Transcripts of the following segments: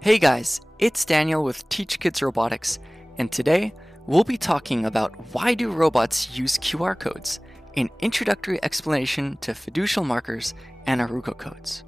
Hey guys, it's Daniel with Teach Kids Robotics, and today we'll be talking about why do robots use QR codes, an introductory explanation to fiducial markers and Aruco codes.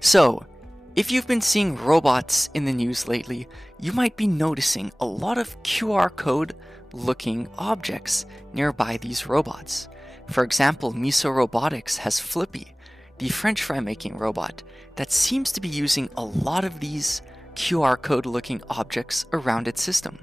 So, if you've been seeing robots in the news lately, you might be noticing a lot of QR code looking objects nearby these robots. For example, Miso Robotics has Flippy, the french fry making robot that seems to be using a lot of these QR code looking objects around its system.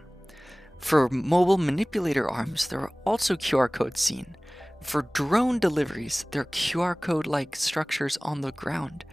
For mobile manipulator arms, there are also QR codes seen. For drone deliveries, there are QR code like structures on the ground.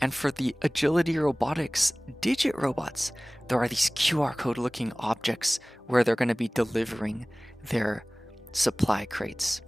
And for the agility robotics digit robots, there are these QR code looking objects where they're going to be delivering their supply crates.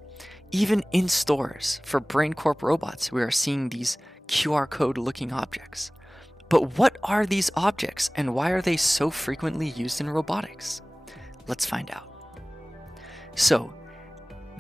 Even in stores for BrainCorp robots, we are seeing these QR code looking objects. But what are these objects and why are they so frequently used in robotics? Let's find out. So,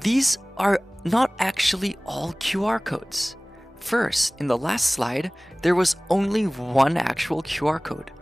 these are not actually all QR codes. First, in the last slide, there was only one actual QR code.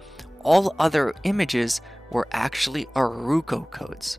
All other images were actually Aruco codes.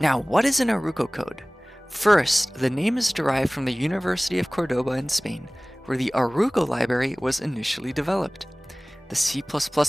Now, what is an Aruco code? First, the name is derived from the University of Cordoba in Spain, where the Aruco library was initially developed. The C++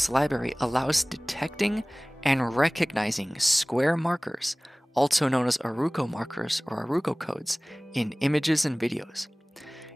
library allows detecting and recognizing square markers, also known as Aruco markers or Aruco codes, in images and videos.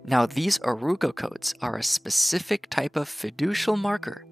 Now, these Aruco codes are a specific type of fiducial marker,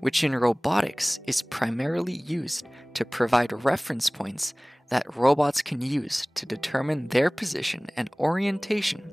which in robotics is primarily used to provide reference points that robots can use to determine their position and orientation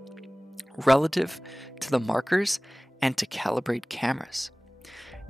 relative to the markers and to calibrate cameras.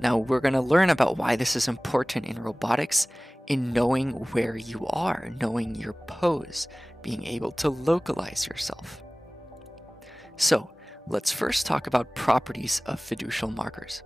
Now, we're going to learn about why this is important in robotics in knowing where you are, knowing your pose, being able to localize yourself. So, let's first talk about properties of fiducial markers.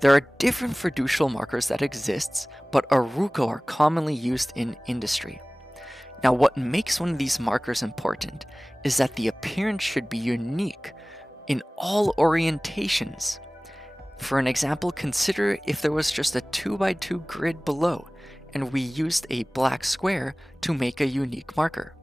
There are different fiducial markers that exist, but Aruco are commonly used in industry. Now, what makes one of these markers important is that the appearance should be unique in all orientations. For an example, consider if there was just a 2x2 grid below and we used a black square to make a unique marker.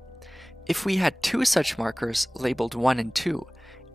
If we had two such markers labeled 1 and 2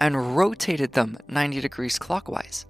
and rotated them 90 degrees clockwise,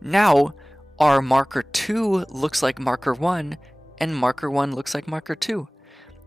now our marker 2 looks like marker 1 and marker 1 looks like marker 2.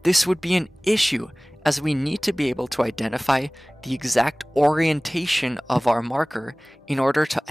This would be an issue as we need to be able to identify the exact orientation of our marker in order to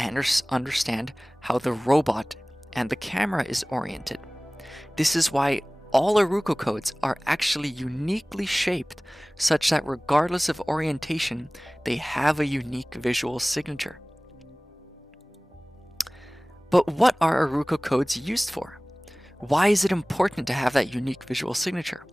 understand how the robot and the camera is oriented. This is why all Aruco codes are actually uniquely shaped such that regardless of orientation, they have a unique visual signature. But what are Aruco codes used for? Why is it important to have that unique visual signature?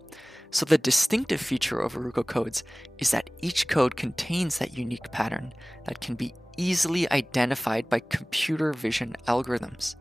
So the distinctive feature of Aruco codes is that each code contains that unique pattern that can be easily identified by computer vision algorithms.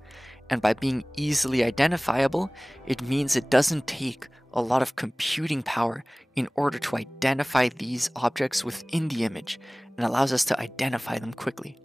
And by being easily identifiable, it means it doesn't take a lot of computing power in order to identify these objects within the image and allows us to identify them quickly.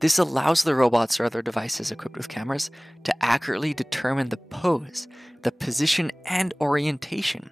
This allows the robots or other devices equipped with cameras to accurately determine the pose, the position, and orientation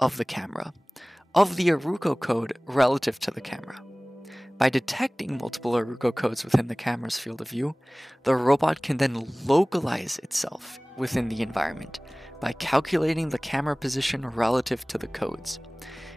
of the camera, of the Aruco code relative to the camera. By detecting multiple Aruco codes within the camera's field of view, the robot can then localize itself within the environment by calculating the camera position relative to the codes.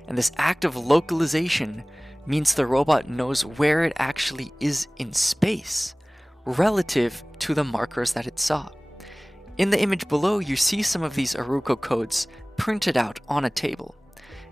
And this act of localization means the robot knows where it actually is in space relative to the markers that it saw. In the image below, you see some of these Aruco codes printed out on a table.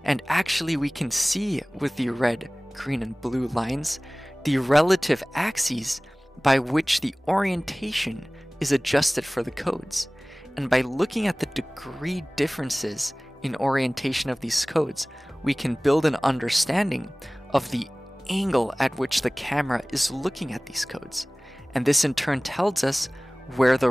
And actually we can see with the red, green, and blue lines the relative axes by which the orientation is adjusted for the codes. And by looking at the degree differences in orientation of these codes, we can build an understanding of the angle at which the camera is looking at these codes. And this in turn tells us where the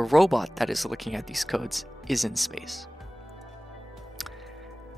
robot that is looking at these codes is in space.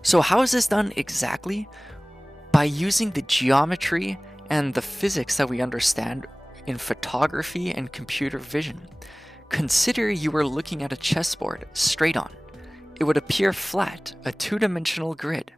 So how is this done exactly? By using the geometry and the physics that we understand in photography and computer vision, consider you were looking at a chessboard straight on. It would appear flat, a two dimensional grid.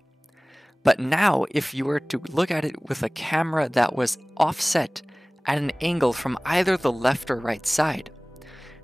But now, if you were to look at it with a camera that was offset at an angle from either the left or right side,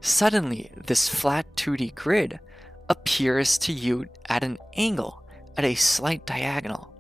suddenly this flat 2D grid appears to you at an angle, at a slight diagonal.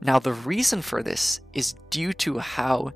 Now, the reason for this is due to how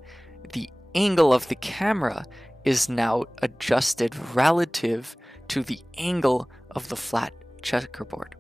the angle of the camera is now adjusted relative to the angle of the flat checkerboard.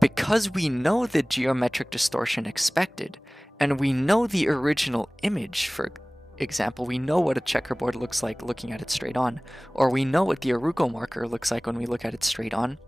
Because we know the geometric distortion expected, and we know the original image, for example, we know what a checkerboard looks like looking at it straight on, or we know what the Aruco marker looks like when we look at it straight on,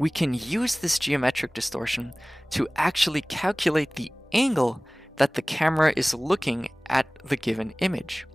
we can use this geometric distortion to actually calculate the angle that the camera is looking at the given image.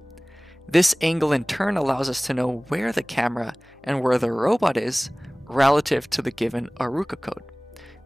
This angle in turn allows us to know where the camera and where the robot is relative to the given Aruco code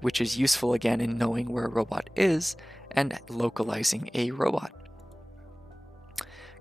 which is useful again in knowing where a robot is and localizing a robot.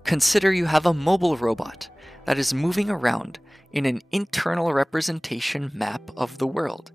Consider you have a mobile robot that is moving around in an internal representation map of the world.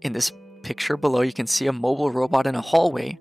In this picture below, you can see a mobile robot in a hallway,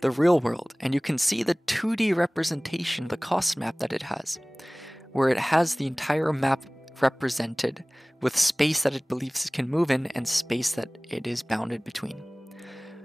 the real world, and you can see the 2D representation, the cost map that it has, where it has the entire map represented with space that it believes it can move in and space that it is bounded between.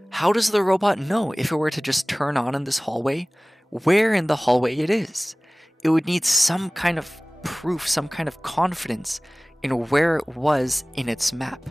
How does the robot know if it were to just turn on in this hallway, where in the hallway it is? It would need some kind of proof, some kind of confidence in where it was in its map.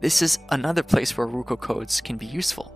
This is another place where Ruko codes can be useful.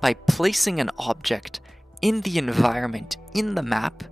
By placing an object in the environment in the map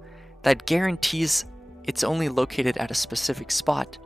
that guarantees it's only located at a specific spot,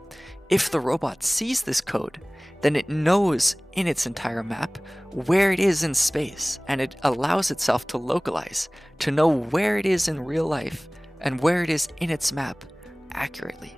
if the robot sees this code, then it knows in its entire map where it is in space, and it allows itself to localize, to know where it is in real life and where it is in its map accurately.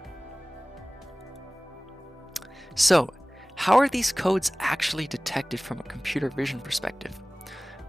So, how are these codes actually detected from a computer vision perspective?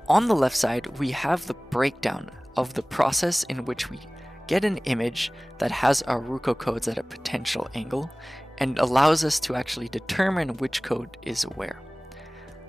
On the left side, we have the breakdown of the process in which we get an image that has our Aruco codes at a potential angle and allows us to actually determine which code is where.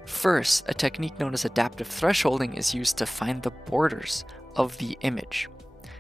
First, a technique known as adaptive thresholding is used to find the borders of the image.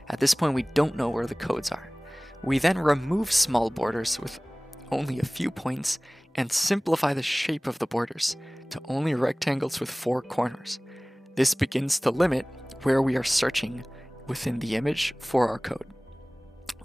At this point, we don't know where the codes are. We then remove small borders with only a few points and simplify the shape of the borders to only rectangles with four corners. This begins to limit where we are searching within the image for our code.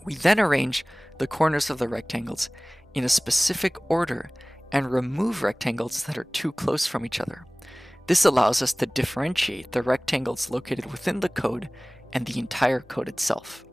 We then arrange the corners of the rectangles in a specific order and remove rectangles that are too close from each other. This allows us to differentiate the rectangles located within the code and the entire code itself.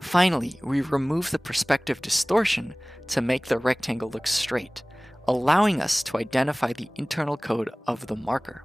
Finally, we remove the perspective distortion to make the rectangle look straight, allowing us to identify the internal code of the marker.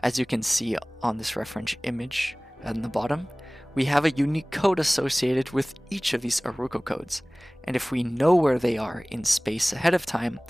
As you can see on this reference image at the bottom, we have a unique code associated with each of these Aruco codes, and if we know where they are in space ahead of time,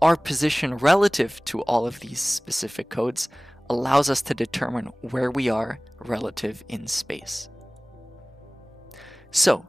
our position relative to all of these specific codes allows us to determine where we are relative in space. So,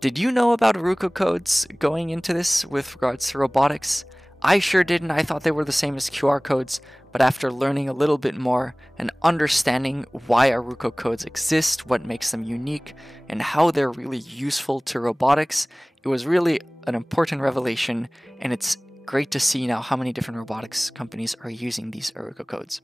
did you know about Aruco codes going into this with regards to robotics? I sure didn't. I thought they were the same as QR codes, but after learning a little bit more and understanding why Aruco codes exist, what makes them unique, and how they're really useful to robotics, it was really an important revelation, and it's great to see now how many different robotics companies are using these Aruco codes.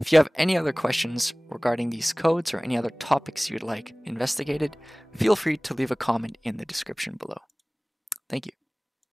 If you have any other questions regarding these codes or any other topics you'd like investigated, feel free to leave a comment in the description below. Thank you.